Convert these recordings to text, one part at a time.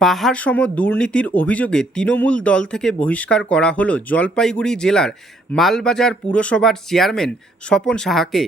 পাহাড়সম দুর্নীতির অভিযোগে তৃণমূল দল থেকে বহিষ্কার করা হলো জলপাইগুড়ি জেলার মালবাজার পুরসভার চেয়ারম্যান স্বপন সাহাকে।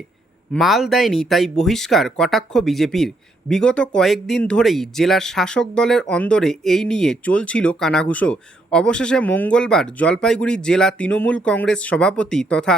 মাল দেয়নি, তাই বহিষ্কার কটাক্ষ বিজেপির। বিগত কয়েকদিন ধরেই জেলার শাসক দলের অন্দরে এই নিয়ে চলছিল কানাঘুষো। অবশেষে মঙ্গলবার জলপাইগুড়ি জেলা তৃণমূল কংগ্রেস সভাপতি তথা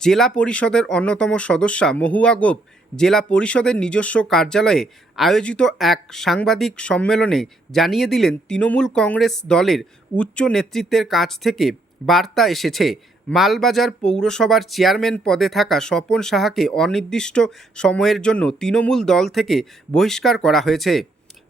জেলা পরিষদের অন্যতম সদস্যা মহুয়া গোপ জেলা পরিষদের নিজস্ব কার্যালয়ে আয়োজিত এক সাংবাদিক সম্মেলনে জানিয়ে দিলেন, তৃণমূল কংগ্রেস দলের উচ্চ নেতৃত্বের কাছ থেকে বার্তা এসেছে, মালবাজার পৌরসভার চেয়ারম্যান পদে থাকা স্বপন সাহাকে অনির্দিষ্ট সময়ের জন্য তৃণমূল দল থেকে বহিষ্কার করা হয়েছে।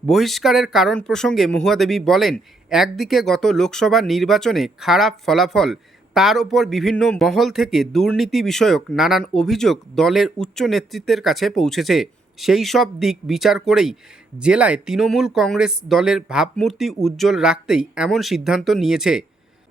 বহিষ্কারের কারণ প্রসঙ্গে মহুয়া দেবী বলেন, একদিকে গত লোকসভা নির্বাচনে খারাপ ফলাফল তার ওপর বিভিন্ন মহল থেকে দুর্নীতি বিষয়ক নানান অভিযোগ দলের উচ্চ নেতৃত্বের কাছে পৌঁছেছে। সেই সব দিক বিচার করেই জেলায় তৃণমূল কংগ্রেস দলের ভাবমূর্তি উজ্জ্বল রাখতেই এমন সিদ্ধান্ত নিয়েছে।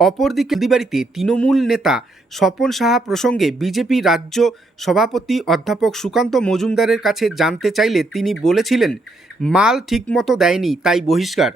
অপরদিকে হলদিবাড়িতে তৃণমূল নেতা স্বপন সাহা প্রসঙ্গে বিজেপি রাজ্য সভাপতি অধ্যাপক সুকান্ত মজুমদারের কাছে জানতে চাইলে তিনি বলেছিলেন, মাল ঠিকমতো দেয়নি, তাই বহিষ্কার।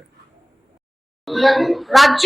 রাজ্য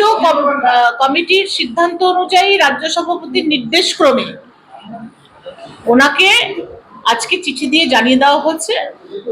কমিটির সিদ্ধান্ত অনুযায়ী রাজ্য সভাপতির নির্দেশ ক্রমে ওনাকে আজকে চিঠি দিয়ে জানিয়ে দেওয়া হচ্ছে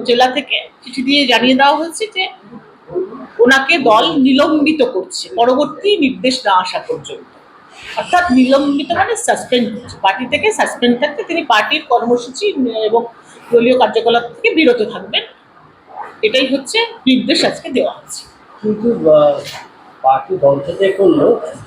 জেলা থেকে চিঠি দিয়ে জানিয়ে দেওয়া হচ্ছে যে ওনাকে দল নিলম্বিত করছে, পরবর্তী নির্দেশ না আসা পর্যন্ত। অর্থাৎ নিলম্বিত মানে সাসপেন্ড পার্টি থেকে সাসপেন্ড থাকতে তিনি পার্টির কর্মসূচি এবং দলীয় কার্যকলাপ থেকে বিরত থাকবেন, এটাই হচ্ছে নির্দেশ আজকে দেওয়া হচ্ছে কিন্তু পার্টি দল থেকে করল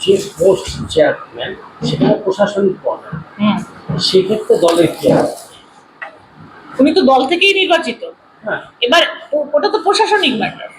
যে পোস্ট চেয়ারম্যান সেখানে প্রশাসনিক পদ হুম সেক্ষেত্রে দলের কি? উনি তো দল থেকেই নির্বাচিত। হ্যাঁ। এবার ওটা তো প্রশাসনিক ম্যাটার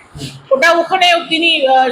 ওটা ওখানে তিনি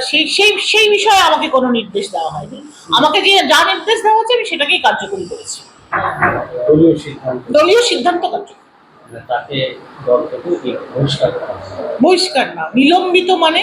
সেই সেই সেই বিষয়ে আমাকে কোনো নির্দেশ দেওয়া হয়নি। আমাকে যে যা নির্দেশ দেওয়া হচ্ছে আমি সেটাকেই কার্যকরী করেছি। দলীয় সিদ্ধান্ত। কার্যকরী। মানে বহিষ্কার না। বিলম্বিত মানে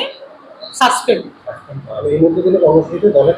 সাসপেন্ড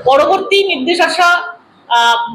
পরবর্তী নির্দেশ আসা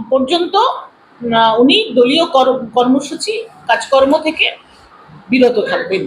পর্যন্ত উনি দলীয় কর- কর্মসূচি, কাজকর্ম থেকে বিরত থাকবেন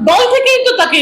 দল থেকেই তো তাকে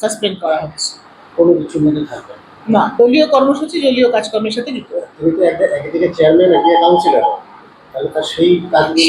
সাসপেন্ড করা হচ্ছে কোনো কিছু মধ্যে থাকবে না। দলীয় কর্মসূচি, দলীয় কাজকর্মের সাথে যুক্ত। তুমি তো একদিকে চেয়ারম্যান একদিকে কাউন্সিলর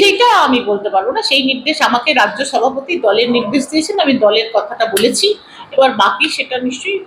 সেইটা আমি বলতে পারব না। সেই নির্দেশ আমাকে রাজ্য সভাপতি দলের নির্দেশ দিয়েছেন আমি দলের কথাটা বলেছি। এবার বাকি সেটা নিশ্চয়ই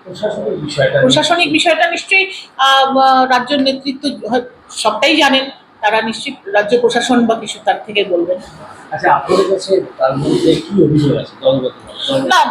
প্রশাসনিক বিষয়টা নিশ্চয়ই রাজ্য নেতৃত্ব সবটাই জানেন। তারা নিশ্চয়ই রাজ্য প্রশাসন বা কিছু তার থেকে বলবেন। আচ্ছা না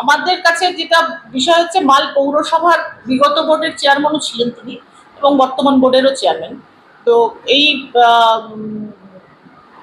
আমাদের কাছে যেটা বিষয় হচ্ছে মাল পৌরসভার বিগত বোর্ডের চেয়ারম্যানও ছিলেন তিনি এবং বর্তমান বোর্ডেরও চেয়ারম্যান তো এই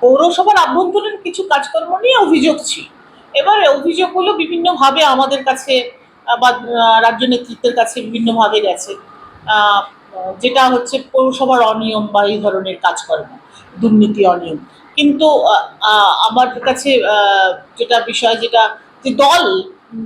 পৌরসভার আভ্যন্তরীণ কিছু কাজকর্ম নিয়ে অভিযোগ ছিল। এবারে অভিযোগগুলো বিভিন্নভাবে আমাদের কাছে বা রাজ্য নেতৃত্বের কাছে বিভিন্নভাবে গেছে। যেটা হচ্ছে পৌরসভার অনিয়ম বা এই ধরনের কাজকর্ম, দুর্নীতি অনিয়ম। কিন্তু আমার কাছে যেটা বিষয়, যেটা, যে দল,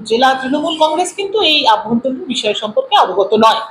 জেলা তৃণমূল কংগ্রেস কিন্তু এই আভ্যন্তরীণ বিষয় সম্পর্কে অবগত নয়।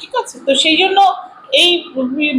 ঠিক আছে? তো সেই জন্য এই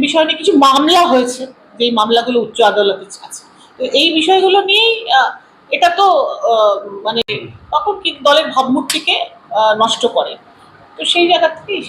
বিষয় নিয়ে কিছু মামলা হয়েছে যেই মামলাগুলো উচ্চ আদালতে আছে। তো এই বিষয়গুলো নিয়েই এটা তো মানে তখন কি দলের ভাবমূর্তিকে নষ্ট করে। তো সেই জায়গা থেকেই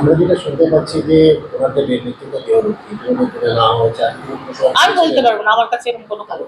আমরা যেটা শুনতে পাচ্ছি যে ওনাদের নেতৃত্ব আমি বলতে পারব না আমার কাছে এরকম কোনো খবর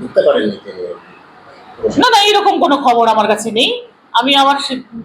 ঢুকতে পারেননি তিনি? না না এরকম কোনো খবর আমার কাছে নেই। আমি আমার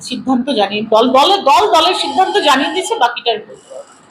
সিদ্ধান্ত জানি, দল দলের দল, দলের সিদ্ধান্ত জানিয়ে দিয়েছে বাকিটা আমি বলতে পারব না।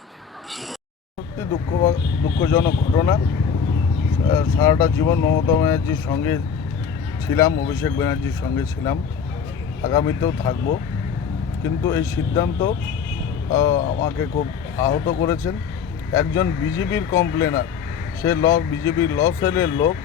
সত্যি দুঃখ, দুঃখজনক ঘটনা। সারাটা জীবন মমতা ব্যানার্জির সঙ্গে ছিলাম, অভিষেক ব্যানার্জির সঙ্গে ছিলাম। আগামীতেও থাকব। কিন্তু এই সিদ্ধান্ত আমাকে খুব আহত করেছেন। একজন বিজেপির কমপ্লেনার, সে ল, বিজেপির ল সেলের লোক।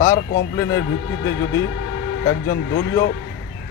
তার কমপ্লেনের ভিত্তিতে যদি একজন দলীয়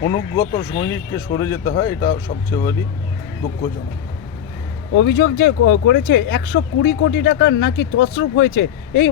অনুগত সৈনিককে সরে যেতে হয় এটা সবচেয়ে বড় দুঃখজনক। অভিযোগ যে করেছে একশো কুড়ি কোটি টাকার নাকি তসরূপ হয়েছে এই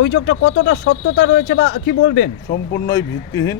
অভিযোগটা কতটা সত্যতা রয়েছে বা কি বলবেন? সম্পূর্ণই ভিত্তিহীন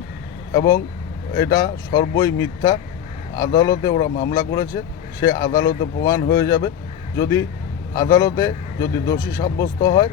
এবং এটা সর্বই মিথ্যা। আদালতে ওরা মামলা করেছে সে আদালতে প্রমাণ হয়ে যাবে। যদি আদালতে যদি দোষী সাব্যস্ত হয়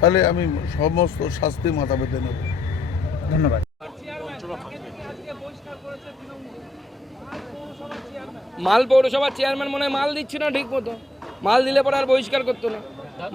তাহলে আমি সমস্ত শাস্তি মাথা পেতে নেব। ধন্যবাদ। মাল পৌরসভার চেয়ারম্যান মনে মাল দিচ্ছিল না ঠিক মতো। মাল দিলে পরে আর বহিষ্কার করতো না।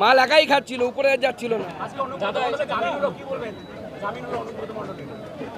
মাল একাই খাচ্ছিল, উপরে যাচ্ছিল না।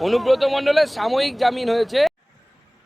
অনুব্রত মণ্ডলের সাময়িক জামিন হয়েছে।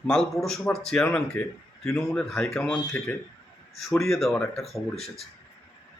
মাল পৌরসভার চেয়ারম্যানকে তৃণমূলের হাইকমান্ড থেকে সরিয়ে দেওয়ার একটা খবর এসেছে।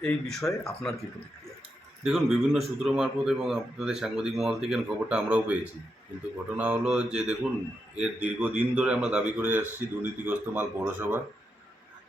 এই বিষয়ে আপনার কি প্রতিক্রিয়া? দেখুন, বিভিন্ন সূত্র মারফত এবং আপনাদের সাংবাদিক মহল থেকে খবরটা আমরাও পেয়েছি। কিন্তু ঘটনা হলো যে, দেখুন, এর দীর্ঘদিন ধরে আমরা দাবি করে আসছি দুর্নীতিগ্রস্ত মাল পৌরসভা।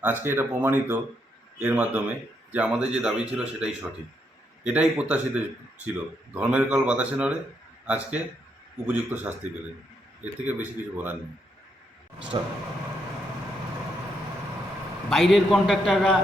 আজকে এটা প্রমাণিত এর মাধ্যমে যে, আমাদের যে দাবি ছিল সেটাই সঠিক। এটাই প্রত্যাশিত ছিল। ধর্মের কল বাতাসে নড়ে আজকে উপযুক্ত শাস্তি পেলেন। এর থেকে বেশি কিছু বলার নেই। বাইরের কন্ট্রাক্টাররা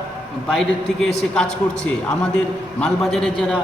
বাইরের থেকে এসে কাজ করছে। আমাদের মালবাজারের যারা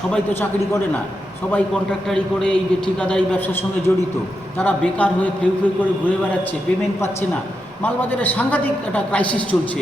সবাই তো চাকরি করে না, সবাই কন্ট্রাক্টারি করে এই যে ঠিকাদারি ব্যবসার সঙ্গে জড়িত। তারা বেকার হয়ে ফেউ ফেউ করে ঘুরে বেড়াচ্ছে পেমেন্ট পাচ্ছে না। মালবাজারে সাংঘাতিক একটা ক্রাইসিস চলছে।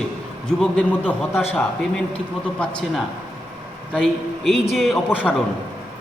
যুবকদের মধ্যে হতাশা পেমেন্ট ঠিকমতো পাচ্ছে না। তাই এই যে অপসারণ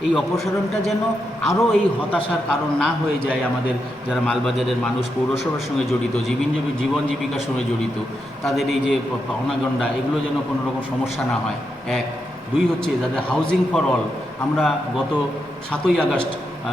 এই অপসারণটা যেন আরও এই হতাশার কারণ না হয়ে যায় আমাদের যারা মালবাজারের মানুষ, পৌরসভার সঙ্গে জড়িত, জীবন জীবী- জীবন জীবিকার সঙ্গে জড়িত, তাদের এই যে পাওনাগণ্ডা এগুলো যেন কোনো রকম সমস্যা না হয়। এক। দুই হচ্ছে যাদের হাউজিং ফর অল আমরা গত সাতই আগস্ট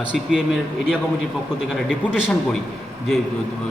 সিপিএমের এরিয়া কমিটির পক্ষ থেকে একটা ডেপুটেশন করি যে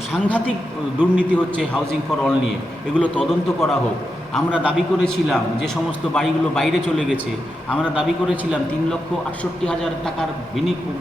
সাংঘাতিক দুর্নীতি হচ্ছে হাউজিং ফর অল নিয়ে। এগুলো তদন্ত করা হোক। আমরা দাবি করেছিলাম যে সমস্ত বাড়িগুলো বাইরে চলে গেছে। আমরা দাবি করেছিলাম তিন লক্ষ আটষট্টি হাজার টাকার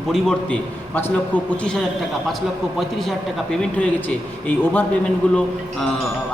পরিবর্তে পাঁচ লক্ষ পঁচিশ হাজার টাকা, পাঁচ লক্ষ পঁয়ত্রিশ হাজার টাকা পেমেন্ট হয়ে গেছে। এই ওভার পেমেন্টগুলো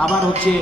আবার হচ্ছে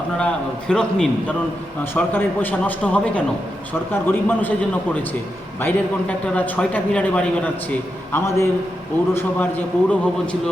আপনারা ফেরত নিন। কারণ সরকারের পয়সা নষ্ট হবে কেন? সরকার গরিব মানুষের জন্য করেছে। বাইরের কন্ট্রাক্টররা ছয়টা পিলারে বাড়ি বেড়াচ্ছে আমাদের পৌরসভার যে পৌরভবন ছিল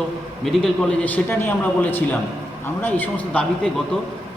মেডিকেল কলেজে সেটা নিয়ে আমরা বলেছিলাম। আমরা এই সমস্ত দাবিতে গত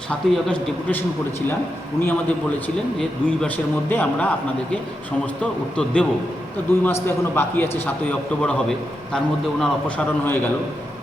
সাতই আগস্ট ডেপুটেশন করেছিলাম। উনি আমাদের বলেছিলেন যে দুই মাসের মধ্যে আমরা আপনাদেরকে সমস্ত উত্তর দেব। তো দুই মাস তো এখনও বাকি আছে, সাতই অক্টোবর হবে। তার মধ্যে ওনার অপসারণ হয়ে গেল।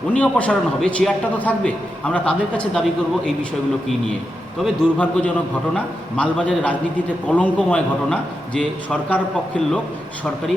উনি অপসারণ হবে, চেয়ারটা তো থাকবে। আমরা তাদের কাছে দাবি করব এই বিষয়গুলো কী নিয়ে। তবে দুর্ভাগ্যজনক ঘটনা মালবাজারের রাজনীতিতে কলঙ্কময় ঘটনা, যে সরকার পক্ষের লোক সরকারি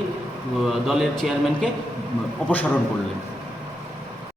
দলের চেয়ারম্যানকে অপসারণ করলেন।